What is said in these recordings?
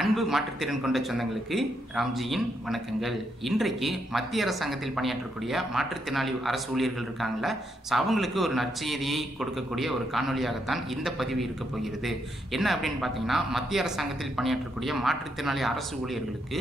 அன்பு மாற்றுத்திறன் கொண்ட சொந்தங்களுக்கு ராம்ஜியின் வணக்கங்கள். இன்றைக்கு மத்திய அரசாங்கத்தில் பணியாற்றக்கூடிய மாற்றுத்திறனாளி அரசு ஊழியர்கள் இருக்காங்கள ஸோ அவங்களுக்கு ஒரு நற்செய்தியை கொடுக்கக்கூடிய ஒரு காணொலியாகத்தான் இந்த பதிவு இருக்க போகிறது. என்ன அப்படின்னு பார்த்தீங்கன்னா மத்திய அரசாங்கத்தில் பணியாற்றக்கூடிய மாற்றுத்திறனாளி அரசு ஊழியர்களுக்கு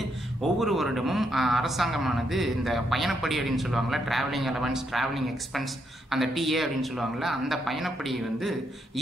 ஒவ்வொரு வருடமும் அரசாங்கமானது இந்த பயணப்படி அப்படின்னு சொல்லுவாங்களா டிராவலிங் அலவன்ஸ் டிராவலிங் எக்ஸ்பென்ஸ் அந்த டிஏ அப்படின்னு சொல்லுவாங்கள்ல அந்த பயணப்படியை வந்து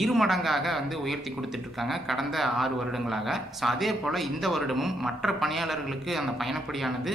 இரு மடங்காக வந்து உயர்த்தி கொடுத்துட்ருக்காங்க கடந்த ஆறு வருடங்களாக. ஸோ அதே போல் இந்த வருடமும் மற்ற பணியாளர்களுக்கு அந்த பயணப்படியானது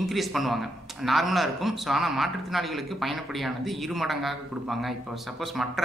இன்க்ரீஸ் பண்ணுவாங்க. நார்மலாக இருக்கும். ஸோ ஆனால் மாற்றுத்திறனாளிகளுக்கு பயணப்படியானது இரு மடங்காக கொடுப்பாங்க. இப்போ சப்போஸ் மற்ற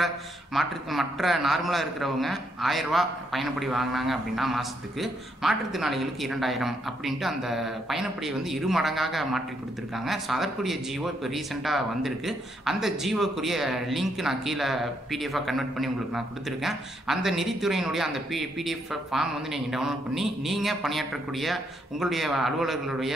மாற்று மற்ற நார்மலாக இருக்கிறவங்க ஆயரூவா பயணப்படி வாங்கினாங்க அப்படின்னா மாதத்துக்கு மாற்றுத்திறனாளிகளுக்கு இரண்டாயிரம் அப்படின்ட்டு அந்த பயணப்படியை வந்து இரு மடங்காக மாற்றி கொடுத்துருக்காங்க. ஸோ அதற்குரிய ஜியோ இப்போ ரீசெண்டாக வந்திருக்கு. அந்த ஜியோக்குரிய லிங்க் நான் கீழே பிடிஎஃபாக கன்வெர்ட் பண்ணி உங்களுக்கு நான் கொடுத்துருக்கேன். அந்த நிதித்துறையினுடைய அந்த பி பிடிஎஃப் ஃபார்ம் வந்து நீங்கள் டவுன்லோட் பண்ணி நீங்கள் பணியாற்றக்கூடிய உங்களுடைய அலுவலர்களுடைய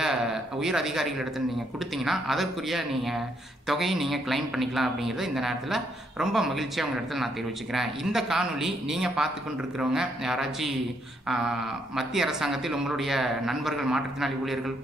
உயர் அதிகாரிகளிடத்தில் நீங்கள் கொடுத்தீங்கன்னா அதற்குரிய நீங்கள் தொகையை நீங்கள் கிளைம் பண்ணிக்கலாம் அப்படிங்கிறது இந்த நேரத்தில் ரொம்ப மகிழ்ச்சியாக உங்கள் இடத்துல நான் தெரிவிச்சுக்கிறேன். இந்த காணொலி நீங்கள் பார்த்து கொண்டிருக்கிறவங்க யாராச்சும் மத்திய அரசாங்கத்தில் உங்களுடைய நண்பர்கள் மாற்றுத்திறனாளி ஊழியர்கள்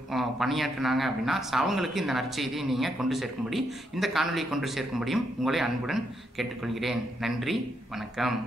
பணியாற்றினாங்க அப்படின்னா அவங்களுக்கு இந்த நற்செய்தியை நீங்கள் கொண்டு சேர்க்கும்படி இந்த காணொலியை கொண்டு சேர்க்கும்படியும் உங்களை அன்புடன் கேட்டுக்கொள்கிறேன். நன்றி வணக்கம்.